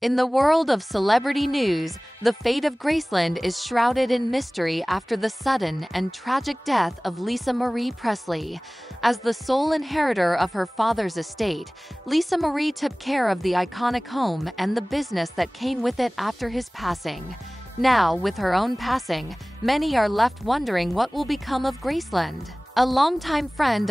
In the world of celebrity news, the fate of Graceland is shrouded in mystery after the sudden and tragic death of Lisa Marie Presley. As the sole inheritor of her father's estate, Lisa Marie took care of the iconic home and the business that came with it after his passing. Now, with her own passing, many are left wondering what will become of Graceland. A longtime friend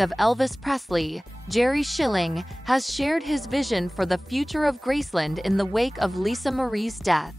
of Elvis Presley, Jerry Schilling, has shared his vision for the future of Graceland in the wake of Lisa Marie's death.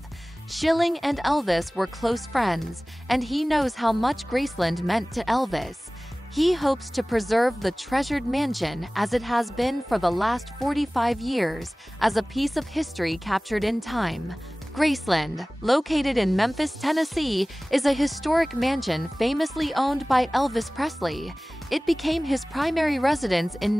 Schilling and Elvis were close friends, and he knows how much Graceland meant to Elvis. He hopes to preserve the treasured mansion as it has been for the last 45 years as a piece of history captured in time. Graceland, located in Memphis, Tennessee, is a historic mansion famously owned by Elvis Presley. It became his primary residence in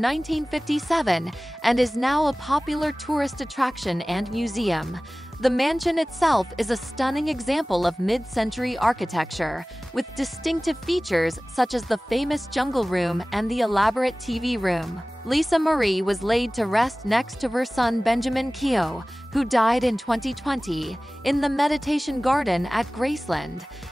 1957 and is now a popular tourist attraction and museum. The mansion itself is a stunning example of mid-century architecture, with distinctive features such as the famous jungle room and the elaborate TV room. Lisa Marie was laid to rest next to her son Benjamin Keough, who died in 2020, in the meditation garden at Graceland.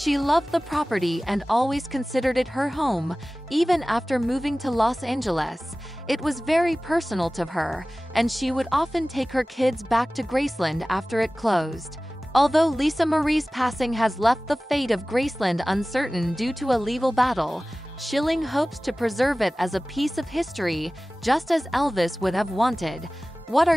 She loved the property and always considered it her home, even after moving to Los Angeles. It was very personal to her, and she would often take her kids back to Graceland after it closed. Although Lisa Marie's passing has left the fate of Graceland uncertain due to a legal battle, Schilling hopes to preserve it as a piece of history, just as Elvis would have wanted. What are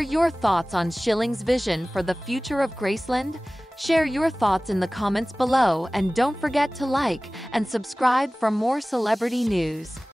your thoughts on Schilling's vision for the future of Graceland? Share your thoughts in the comments below and don't forget to like and subscribe for more celebrity news.